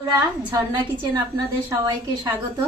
বন্ধুরা, ঝর্ণা কিচেন আপনাদের সবাইকে স্বাগত।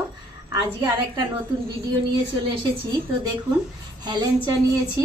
আজকে আরেকটা নতুন ভিডিও নিয়ে চলে এসেছি। তো দেখুন, হেলেঞ্চা নিয়েছি।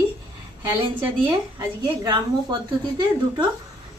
হেলেঞ্চা দিয়ে আজকে গ্রাম্য পদ্ধতিতে দুটো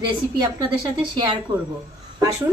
রেসিপি আপনাদের সাথে শেয়ার করব। আসুন,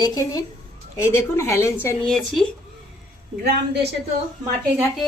দেখে নিন। এই দেখুন, হেলেঞ্চা নিয়েছি। গ্রাম দেশে তো মাঠে ঘাটে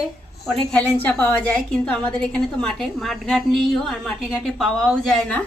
অনেক হেলেঞ্চা পাওয়া যায়, কিন্তু আমাদের এখানে তো মাঠে, মাঠঘাট নেইও, আর মাঠে ঘাটে পাওয়াও যায় না।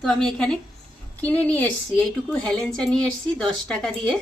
তো আমি এখানে কিনে নিয়ে এসেছি। এইটুকু হেলেঞ্চা নিয়ে এসেছি, দশ টাকা দিয়ে।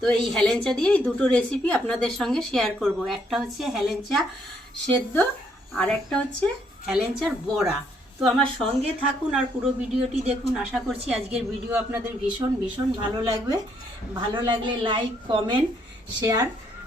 তো এই হেলেঞ্চা দিয়ে এই দুটো রেসিপি আপনাদের সঙ্গে শেয়ার করব। একটা হচ্ছে হেলেঞ্চা সেদ্ধ, আর একটা হচ্ছে হেলেঞ্চার বড়া। তো আমার সঙ্গে থাকুন আর পুরো ভিডিওটি দেখুন। আশা করছি আজকের ভিডিও আপনাদের ভীষণ ভীষণ ভালো লাগবে। ভালো লাগলে লাইক কমেন্ট শেয়ার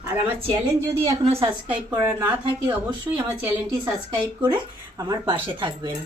আর আমার চ্যানেল যদি এখনও সাবস্ক্রাইব করা না থাকে, অবশ্যই আমার চ্যানেলটি সাবস্ক্রাইব করে আমার পাশে থাকবেন।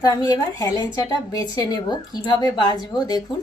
তো আমি এবার হ্যালেঞ্চাটা বেছে নেব। কীভাবে বাছবো দেখুন।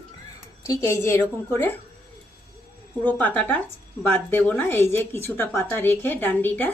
ঠিক এই যে এরকম করে পুরো পাতাটা বাদ দেব না। এই যে কিছুটা পাতা রেখে ডান্ডিটা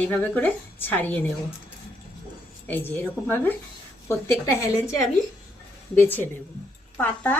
এইভাবে করে ছাড়িয়ে নেব। এই যে এরকমভাবে প্রত্যেকটা হেলেঞ্চে আমি বেছে নেব। পাতা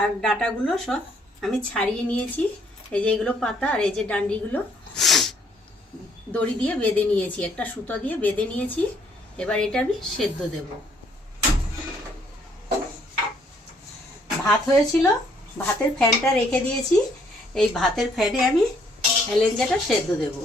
আর ডাটাগুলো সব আমি ছাড়িয়ে নিয়েছি। এই যে এগুলো পাতা আর এই যে ডান্ডিগুলো দড়ি দিয়ে বেঁধে নিয়েছি। একটা সুতো দিয়ে বেঁধে নিয়েছি। এবার এটা আমি সেদ্ধ দেব। ভাত হয়েছিল, ভাতের ফ্যানটা রেখে দিয়েছি। এই ভাতের ফ্যানে আমি হেলেঞ্জাটা সেদ্ধ দেব।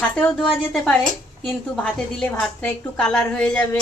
ভাতেও দেওয়া যেতে পারে, কিন্তু ভাতে দিলে ভাতটা একটু কালার হয়ে যাবে।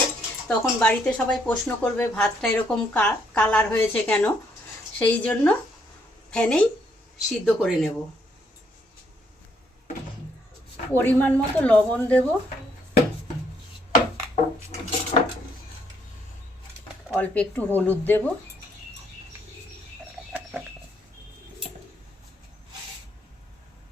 তখন বাড়িতে সবাই প্রশ্ন করবে, ভাতটা এরকম কালার হয়েছে কেন? সেই জন্য ফ্যানেই সিদ্ধ করে নেব। পরিমাণ মতো লবণ দেব। অল্প একটু হলুদ দেব।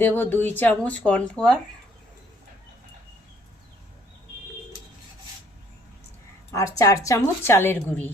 দেব দুই চামচ কর্নফ্লাওয়ার। আর চার চামচ চালের গুঁড়ি।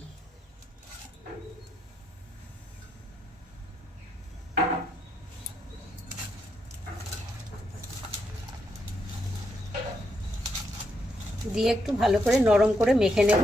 দিয়ে একটু ভালো করে নরম করে মেখে নেব।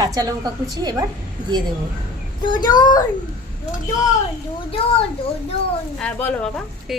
কাঁচা লঙ্কা কুচি এবার দিয়ে দেব। দুদুন দুদুন দুদুন দুদুন হ্যাঁ বলো বাবা কি?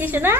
কিছু না?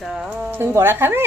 দাও। তুমি বড়া খাবে?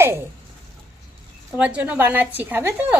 তোমার জন্য বানাচ্ছি খাবে তো?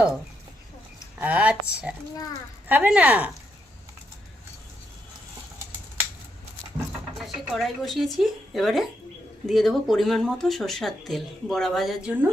আচ্ছা। খাবে না? গ্যাসে কড়াই বসিয়েছি এবারে দিয়ে দেবো পরিমাণ মতো সর্ষার তেল বড়া ভাজার জন্য।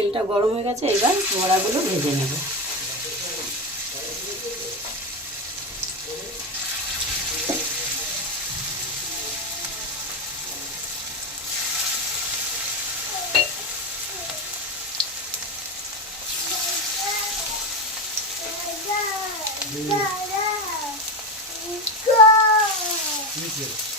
তেলটা গরম হয়ে গেছে এবার বড়াগুলো ভেজে নেব।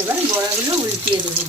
এবার বড়াগুলো উল্টিয়ে দেবো।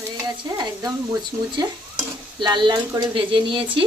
হয়ে গেছে একদম মুচমুচে, লাল লাল করে ভেজে নিয়েছি।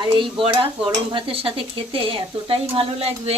আর এই বড়া গরম ভাতের সাথে খেতে এতটাই ভালো লাগবে।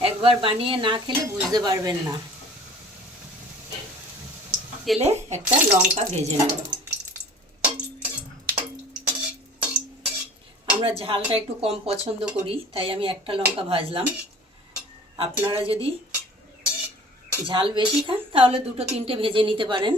একবার বানিয়ে না খেলে বুঝতে পারবেন না। তেলে একটা লঙ্কা ভেজে নেব। আমরা ঝালটা একটু কম পছন্দ করি, তাই আমি একটা লঙ্কা ভাজলাম। আপনারা যদি ঝাল বেশি খান, তাহলে দুটো তিনটে ভেজে নিতে পারেন।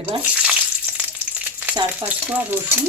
এবার চার পাঁচ কোয়া রসুন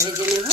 ভেজে নেব।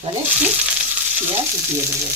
তাহলে একটু পেঁয়াজ দিয়ে দেবো।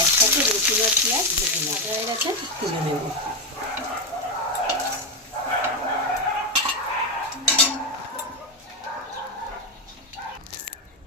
একসাথে রসুন আর পেঁয়াজ ভাজা হয়ে গেছে? তুলে নেব।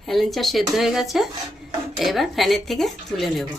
হেলেঞ্চা সেদ্ধ হয়ে গেছে। এবার ফ্যানের থেকে তুলে নেব।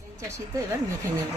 হেলেঞ্চা সিদ্ধ এবার মেখে নেব।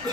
এই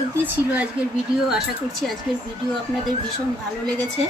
অবধি ছিল আজকের ভিডিও। আশা করছি আজকের ভিডিও আপনাদের ভীষণ ভালো লেগেছে।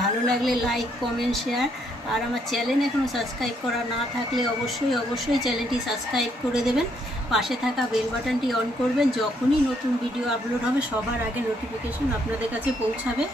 ভালো লাগলে লাইক কমেন্ট শেয়ার আর আমার চ্যানেল এখনও সাবস্ক্রাইব করা না থাকলে অবশ্যই অবশ্যই চ্যানেলটি সাবস্ক্রাইব করে দেবেন। পাশে থাকা বেল বাটনটি অন করবেন। যখনই নতুন ভিডিও আপলোড হবে, সবার আগে নোটিফিকেশন আপনাদের কাছে পৌঁছাবে।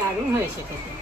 দারুণ হয়েছে খেতে